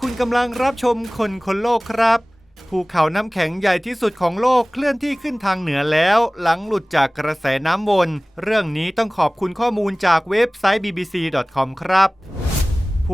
คุณกำลังรับชมคนคนโลกครับ ภูเขาน้ำแข็งใหญ่ที่สุดของโลกเคลื่อนที่ขึ้นทางเหนือแล้ว หลังหลุดจากกระแสน้ำวน เรื่องนี้ต้องขอบคุณข้อมูลจากเว็บไซต์ bbc.com ครับ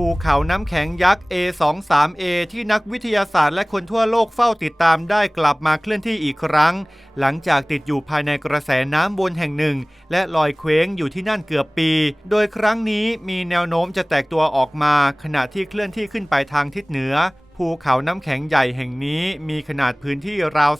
ภูเขาน้ำแข็งยักษ์ A23A ที่นักวิทยาศาสตร์และคนทั่วโลกเฝ้าติดตามได้กลับมาเคลื่อนที่อีกครั้ง หลังจากติดอยู่ภายในกระแสน้ำวนแห่งหนึ่ง และลอยเคว้งอยู่ที่นั่นเกือบปี โดยครั้งนี้มีแนวโน้มจะแตกตัวออกมา ขณะที่เคลื่อนที่ขึ้นไปทางทิศเหนือ ภูเขาน้ำแข็งใหญ่แห่งนี้มีขนาดพื้นที่ราว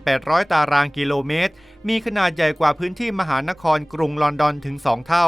3,800 ตารางกิโลเมตร มีขนาดใหญ่กว่าพื้นที่มหานครกรุงลอนดอนถึง 2 เท่า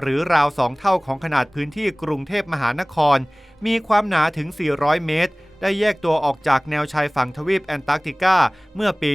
หรือราว 2 เท่าของขนาดพื้นที่กรุงเทพมหานคร มีความหนาถึง 400 เมตร ได้แยกตัวออกจากแนวชายฝั่งทวีปแอนตาร์กติกาเมื่อปี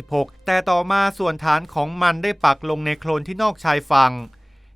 1986 แต่ต่อมาส่วนฐานของมันได้ปักลงในโคลนที่นอกชายฝั่ง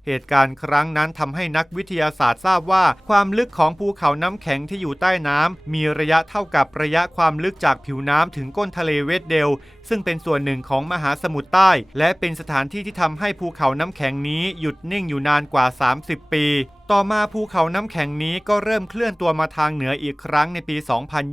เหตุการณ์ครั้งนั้นทำให้นักวิทยาศาสตร์ทราบว่า ความลึกของภูเขาน้ำแข็งที่อยู่ใต้น้ำมีระยะเท่ากับระยะความลึกจากผิวน้ำถึงก้นทะเลเวดเดล ซึ่งเป็นส่วนหนึ่งของมหาสมุทรใต้ และเป็นสถานที่ที่ทำให้ภูเขาน้ำแข็งนี้หยุดนิ่งอยู่นานกว่า 30 ปีต่อมาภูเขาน้ำแข็งนี้ก็เริ่มเคลื่อนตัวมาทางเหนืออีกครั้งในปี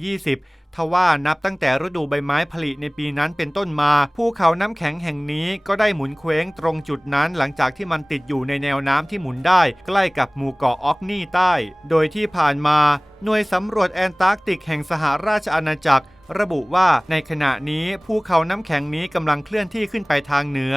2020 ทว่านับตั้งแต่ฤดูใบไม้ผลิในปีนั้นเป็นต้นมา ภูเขาน้ำแข็งแห่งนี้ก็ได้หมุนเคว้งตรงจุดนั้นหลังจากที่มันติดอยู่ในแนวน้ำที่หมุนได้ ใกล้กับหมู่เกาะออกนีใต้ โดยที่ผ่านมาหน่วยสำรวจแอนตาร์กติกแห่งสหราชอาณาจักร ระบุว่าในขณะนี้ภูเขาน้ำแข็งนี้กำลังเคลื่อนที่ขึ้นไปทางเหนือ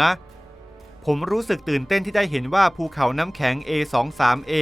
ผมรู้สึกตื่นเต้นที่ได้เห็นว่าภูเขาน้ำแข็ง A23A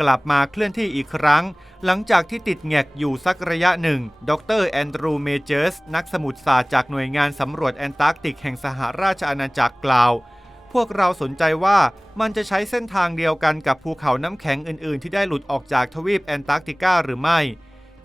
กลับมาเคลื่อนที่อีกครั้ง หลังจากที่ติดแงกอยู่สักระยะหนึ่ง ดรแอนดรูเมเจอร์สนักสมุทรศาสตร์จากหน่วยงานสำรวจแอนตาร์กติกแห่งสหราชอาณาจักรกล่าว พวกเราสนใจว่ามันจะใช้เส้นทางเดียวกันกับภูเขาน้ำแข็งอื่น ๆ ที่ได้หลุดออกจากทวีปแอนตาร์กติกาหรือไม่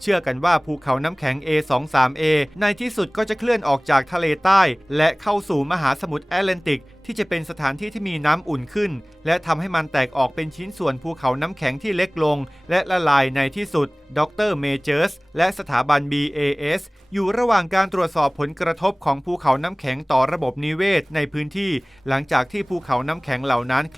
เชื่อกันว่าภูเขาน้ำแข็ง A23A ในที่สุดก็จะเคลื่อนออกจากทะเลใต้ และเข้าสู่มหาสมุทรแอตแลนติก ที่จะเป็นสถานที่ที่มีน้ำอุ่นขึ้น และทำให้มันแตกออกเป็นชิ้นส่วนภูเขาน้ำแข็งที่เล็กลง และละลายในที่สุด ดรเมเจอร์สและสถาบัน BAS อยู่ระหว่างการตรวจสอบผลกระทบของภูเขาน้ำแข็งต่อระบบนิเวศในพื้นที่ หลังจากที่ภูเขาน้ำแข็งเหล่านั้นเค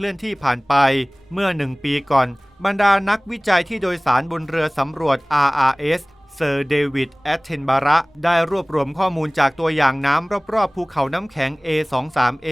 ลื่อนที่ผ่านไป เมื่อหนึ่งปีก่อน บรรดานักวิจัยที่โดยสารบนเรือสำรวจ RRS เซอร์เดวิดแอตเทนบาระได้รวบรวมข้อมูลจากตัวอย่างน้ำรอบๆ ภูเขาน้ำแข็ง A23A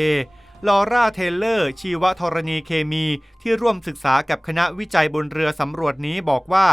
ลอร่าเทเลอร์ ชีวธรณีเคมี ที่ร่วมศึกษากับคณะวิจัยบนเรือสำรวจนี้บอกว่า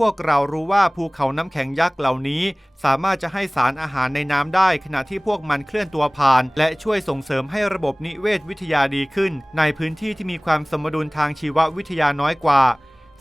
พวกเรารู้ว่าภูเขาน้ำแข็งยักษ์เหล่านี้ สามารถจะให้สารอาหารในน้ำได้ ขณะที่พวกมันเคลื่อนตัวผ่าน และช่วยส่งเสริมให้ระบบนิเวศวิทยาดีขึ้น ในพื้นที่ที่มีความสมดุลทางชีววิทยาน้อยกว่า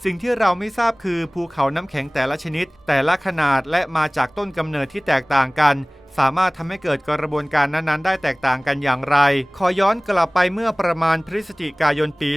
สิ่งที่เราไม่ทราบคือภูเขาน้ำแข็งแต่ละชนิด แต่ละขนาดและมาจากต้นกำเนิดที่แตกต่างกัน สามารถทำให้เกิดกระบวนการนั้นๆ ได้แตกต่างกันอย่างไร ขอย้อนกลับไปเมื่อประมาณพฤศจิกายนปี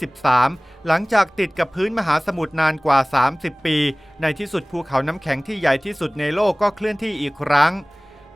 2023 หลังจากติดกับพื้นมหาสมุทรนานกว่า 30 ปี ในที่สุดภูเขาน้ำแข็งที่ใหญ่ที่สุดในโลกก็เคลื่อนที่อีกครั้ง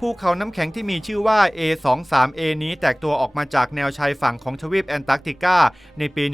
ภูเขาน้ำแข็งที่มีชื่อว่า A23A นี้แตกตัวออกมาจากแนวชายฝั่งของทวีปแอนตาร์กติกาในปี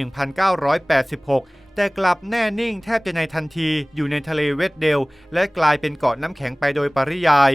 1986 แต่กลับแน่นิ่งแทบจะในทันทีอยู่ในทะเลเวดเดล และกลายเป็นเกาะน้ำแข็งไปโดยปริยาย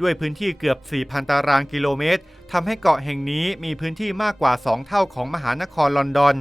ด้วยพื้นที่เกือบ 4,000 ตารางกิโลเมตรทำให้เกาะแห่งนี้มีพื้นที่มากกว่า 2 เท่าของมหานครลอนดอน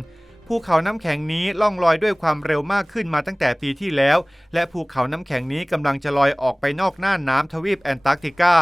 ภูเขาน้ำแข็งนี้ล่องลอยด้วยความเร็วมากขึ้นมาตั้งแต่ปีที่แล้ว และภูเขาน้ำแข็งนี้กำลังจะลอยออกไปนอกน่านน้ำทวีปแอนตาร์กติกา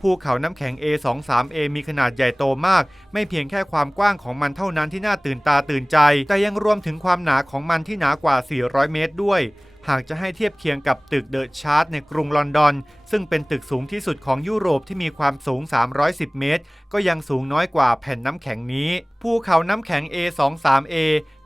ภูเขาน้ำแข็ง A23A มีขนาดใหญ่โตมาก ไม่เพียงแค่ความกว้างของมันเท่านั้นที่น่าตื่นตาตื่นใจ แต่ยังรวมถึงความหนาของมันที่หนากว่า 400 เมตรด้วย หากจะให้เทียบเคียงกับตึกเดอะชาร์ตในกรุงลอนดอน ซึ่งเป็นตึกสูงที่สุดของยุโรปที่มีความสูง 310 เมตร ก็ยังสูงน้อยกว่าแผ่นน้ำแข็งนี้ ภูเขาน้ำแข็ง A23A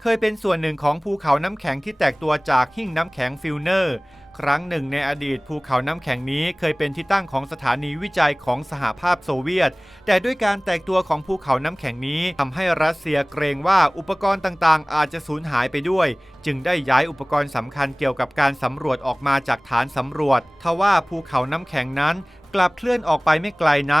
เคยเป็นส่วนหนึ่งของภูเขาน้ำแข็งที่แตกตัวจากหิ่งน้ำแข็งฟิลเนอร์ ครั้งหนึ่งในอดีตภูเขาน้ำแข็งนี้เคยเป็นที่ตั้งของสถานีวิจัยของสหภาพโซเวียต แต่ด้วยการแตกตัวของภูเขาน้ำแข็งนี้ทำให้รัสเซียเกรงว่าอุปกรณ์ต่างๆ อาจจะสูญหายไปด้วย จึงได้ย้ายอุปกรณ์สำคัญเกี่ยวกับการสำรวจออกมาจากฐานสำรวจทว่าภูเขาน้ำแข็งนั้นกลับเคลื่อนออกไปไม่ไกลนั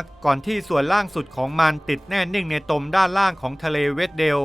ก ก่อนที่ส่วนล่างสุดของมันติดแน่นิ่งในตมด้านล่างของทะเลเวดเดล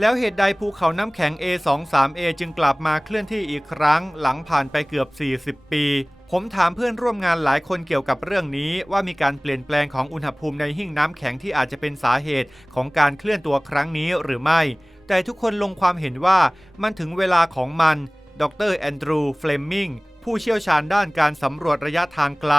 แล้วเหตุใดภูเขาน้ำแข็ง A23A จึงกลับมาเคลื่อนที่อีกครั้ง หลังผ่านไปเกือบ 40 ปี ผมถามเพื่อนร่วมงานหลายคนเกี่ยวกับเรื่องนี้ว่ามีการเปลี่ยนแปลงของอุณหภูมิในหิ้งน้ำแข็งที่อาจจะเป็นสาเหตุของการเคลื่อนตัวครั้งนี้หรือไม่ แต่ทุกคนลงความเห็นว่ามันถึงเวลาของมัน ดรแอนดรู เฟลมมิงผู้เชี่ยวชาญด้านการสำรวจระยะทางไกล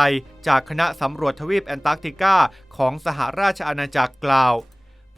จากคณะสำรวจทวีปแอนตาร์กติกาของสหราชอาณาจักรกล่าว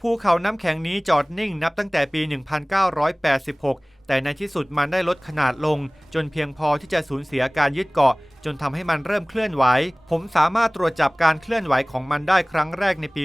ภูเขาน้ำแข็งนี้จอดนิ่งนับตั้งแต่ปี 1986 แต่ในที่สุดมันได้ลดขนาดลง จนเพียงพอที่จะสูญเสียการยึดเกาะ จนทำให้มันเริ่มเคลื่อนไหว ผมสามารถตรวจจับการเคลื่อนไหวของมันได้ครั้งแรกในปี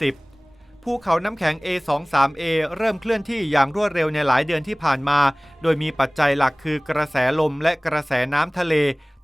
2020ภูเขาน้ำแข็ง A23A เริ่มเคลื่อนที่อย่างรวดเร็วในหลายเดือนที่ผ่านมา โดยมีปัจจัยหลักคือกระแสลมและกระแสน้ำทะเล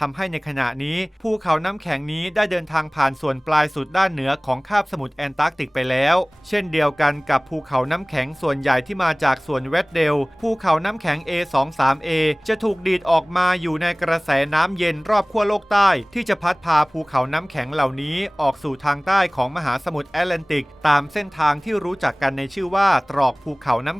ทำให้ในขณะนี้ภูเขาน้ำแข็งนี้ได้เดินทางผ่านส่วนปลายสุดด้านเหนือของคาบสมุทรแอนตาร์กติกไปแล้ว เช่นเดียวกันกับภูเขาน้ำแข็งส่วนใหญ่ที่มาจากส่วนเวดเดล ภูเขาน้ำแข็ง A23A จะถูกดีดออกมาอยู่ในกระแสน้ำเย็นรอบขั้วโลกใต้ ที่จะพัดพาภูเขาน้ำแข็งเหล่านี้ออกสู่ทางใต้ของมหาสมุทรแอตแลนติก ตามเส้นทางที่รู้จักกันในชื่อว่าตรอกภูเขาน้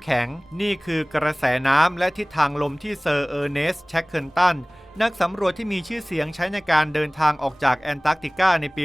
ำแข็ง นี่คือกระแสน้ำและทิศทางลมที่เซอร์เออร์เนสแชคเคิลตัน นักสำรวจที่มีชื่อเสียงใช้ในการเดินทางออกจากแอนตาร์กติกาในปี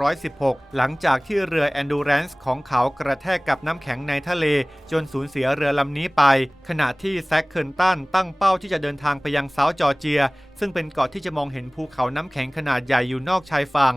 1916 หลังจากที่เรือ Endurance ของเขากระแทกกับน้ำแข็งในทะเล จนสูญเสียเรือลำนี้ไป ขณะที่แซคเคิลตันตั้งเป้าที่จะเดินทางไปยังเซาท์จอร์เจีย ซึ่งเป็นเกาะที่จะมองเห็นภูเขาน้ำแข็งขนาดใหญ่อยู่นอกชายฝั่ง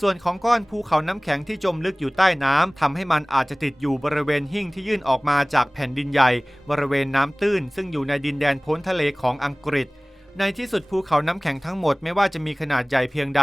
ส่วนของก้อนภูเขาน้ำแข็งที่จมลึกอยู่ใต้น้ำทำให้มันอาจจะติดอยู่บริเวณหิ้งที่ยื่นออกมาจากแผ่นดินใหญ่ บริเวณน้ำตื้น ซึ่งอยู่ในดินแดนพ้นทะเลของอังกฤษ ในที่สุดภูเขาน้ำแข็งทั้งหมดไม่ว่าจะมีขนาดใหญ่เพียงใด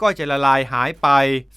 ก็จะละลายหายไป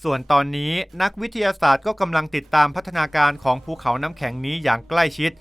ส่วนตอนนี้นักวิทยาศาสตร์ก็กำลังติดตามพัฒนาการของภูเขาน้ำแข็งนี้อย่างใกล้ชิด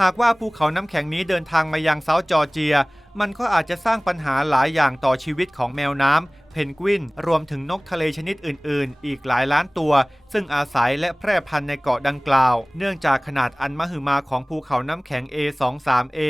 หากว่าภูเขาน้ำแข็งนี้เดินทางมายังเซาท์จอร์เจีย มันก็อาจจะสร้างปัญหาหลายอย่างต่อชีวิตของแมวน้ำ นกวิน รวมถึงนกทะเลชนิดอื่น ๆ อีกหลายล้านตัว ซึ่งอาศัยและแพร่พันธุ์ในเกาะดังกล่าว เนื่องจากขนาดอันมหึมาของภูเขาน้ำแข็ง A23A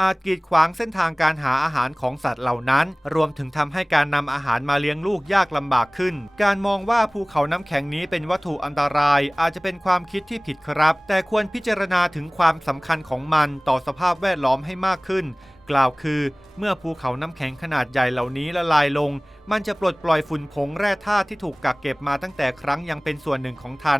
อาจกีดขวางเส้นทางการหาอาหารของสัตว์เหล่านั้น รวมถึงทำให้การนำอาหารมาเลี้ยงลูกยากลำบากขึ้น การมองว่าภูเขาน้ำแข็งนี้เป็นวัตถุอันตราย อาจจะเป็นความคิดที่ผิดครับ แต่ควรพิจารณาถึงความสำคัญของมันต่อสภาพแวดล้อมให้มากขึ้นกล่าวคือ เมื่อภูเขาน้ำแข็งขนาดใหญ่เหล่านี้ละลายลง มันจะปลดปล่อยฝุ่นผงแร่ธาตุที่ถูกกักเก็บมาตั้งแต่ครั้งยังเป็นส่วนหนึ่งของทาน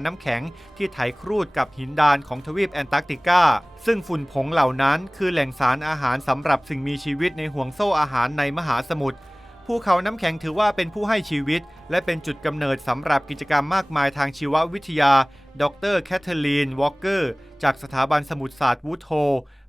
น้ำแข็ง ที่ไถครูดกับหินดานของทวีปแอนตาร์กติกาซึ่งฝุ่นผงเหล่านั้นคือแหล่งสารอาหารสำหรับสิ่งมีชีวิตในห่วงโซ่อาหารในมหาสมุทรภูเขาน้ำแข็งถือว่าเป็นผู้ให้ชีวิต และเป็นจุดกำเนิดสำหรับกิจกรรมมากมายทางชีววิทยา ดรแคทเธอรีนวอลเกอร์ จากสถาบันสมุทรศาสตร์วูดโฮ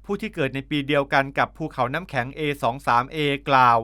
ผู้ที่เกิดในปีเดียวกันกับภูเขาน้ำแข็ง A23A กล่าว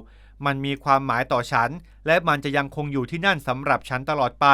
มันมีความหมายต่อฉัน และมันจะยังคงอยู่ที่นั่นสำหรับฉันตลอดไป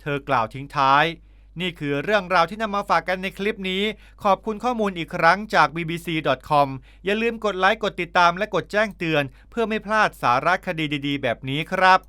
เธอกล่าวทิ้งท้าย นี่คือเรื่องราวที่นำมาฝากกันในคลิปนี้ ขอบคุณข้อมูลอีกครั้งจาก bbc.com อย่าลืมกดไลค์ กดติดตามและกดแจ้งเตือน เพื่อไม่พลาดสาระคดีดี ๆ แบบนี้ครับ